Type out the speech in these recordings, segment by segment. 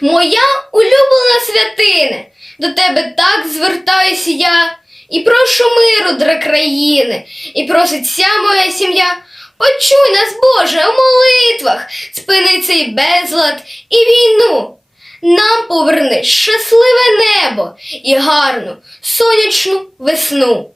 Моя улюблена святине, до тебе так звертаюся я, і прошу миру для країни, і просить вся моя сім'я. Почуй нас, Боже, у молитвах, спини цей безлад і війну. Нам поверни щасливе небо і гарну сонячну весну.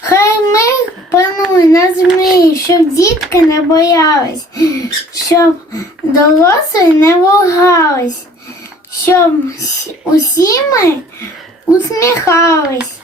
Хай мир панує на змії, щоб дітки не боялись, щоб дорослі не вагались, щоб усі ми усміхались.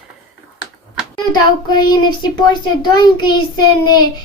Та України всі постять доньки і сини.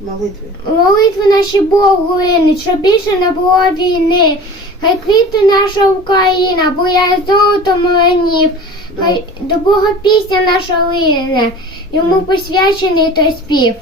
Молитви. Молитви наші Богу щоб більше не було війни. Хай квітне наша Україна, буяє золотом мленів. Хай до Бога пісня наша лине, йому посвячений той спів.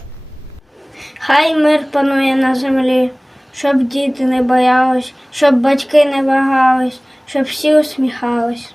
Хай мир панує на землі, щоб діти не боялись, щоб батьки не вагались, щоб всі усміхались.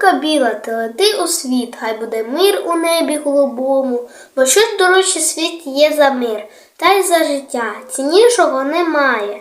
Голубка біла, ти лети у світ, хай буде мир у небі голубому, бо щось дорожче в світі є за мир, та й за життя, ціннішого немає.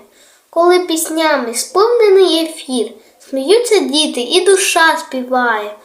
Коли піснями сповнений ефір, сміються діти і душа співає.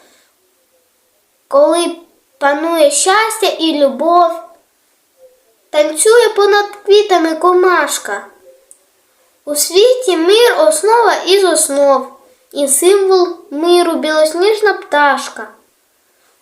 Коли панує щастя і любов, танцює понад квітами комашка. У світі мир основа із основ, і символ миру білосніжна пташка.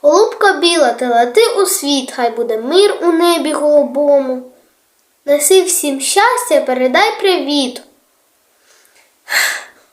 Голубка біла, ти лети у світ, хай буде мир у небі голубому. Неси всім щастя, передай привіт.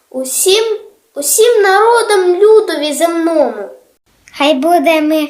Усім, усім народам людові земному. Хай буде мир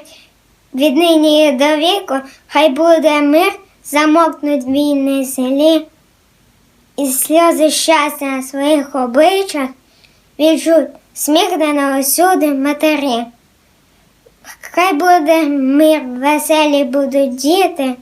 від нині до віку, хай буде мир, замокнуть війни селі, і сльози щастя на своїх обличчях відчуть сміх де на усюди матері. Хай буде мир, веселі будуть діти,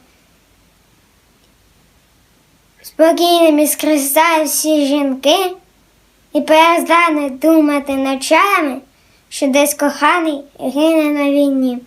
спокійними скресають всі жінки, і перестануть думати ночами, що десь коханий гине на війні.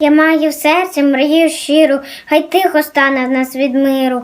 Я маю в серці мрію щиру, хай тихо стане в нас від миру,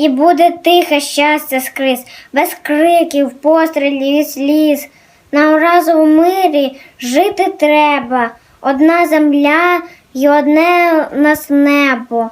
і буде тихе щастя скрізь, без криків, пострілів і сліз. Нам разом в мирі жити треба, одна земля і одне у нас небо,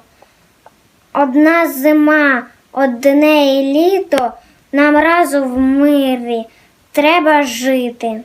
одна зима, одне і літо, нам разом в мирі треба жити.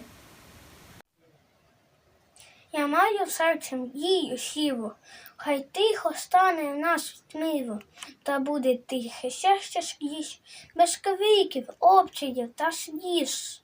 Я маю в серці мрію щиру, хай тихо стане в нас тмиво, та буде тихе щастя скрізь, без криків, обчаїв та сліз.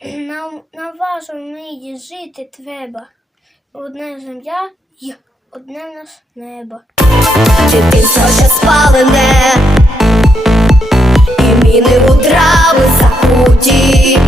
Нам на вашу жити треба. Одне земля й одне в нас небо. Дитинство ще спалене, і міни у трави закуті,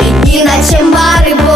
і дні наче марево,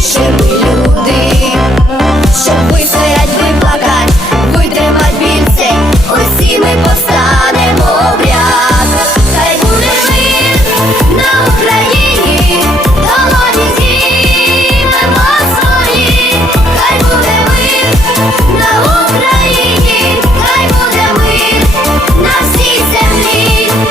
是。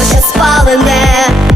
що спали мене